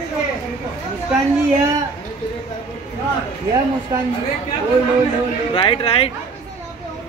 Muskan ji yeah yeah Muskan ji right right.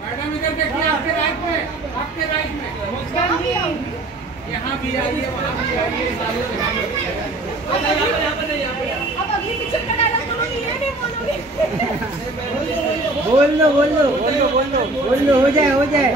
Madam इधर देखिए आपके राइट में, आपके राइट में। मुस्कान जी यहाँ भी आइए, वहाँ भी आइए। बोल लो बोल लो बोल लो बोल लो बोल लो हो जाए हो जाए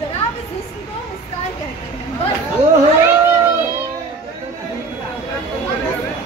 जनाब इस को मुस्कान कहते हैं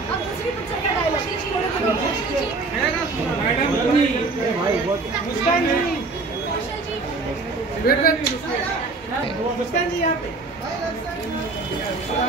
अब दूसरी पिक्चर का डायलॉग दिनों में मैडम मुस्कान जी कौशल जी मुस्कान जी यहाँ पे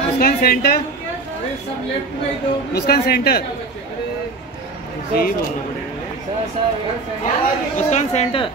मुस्कान सेंटर ही दो मुस्कान सेंटर जी बोलना पड़ेगा। मुस्कान सेंटर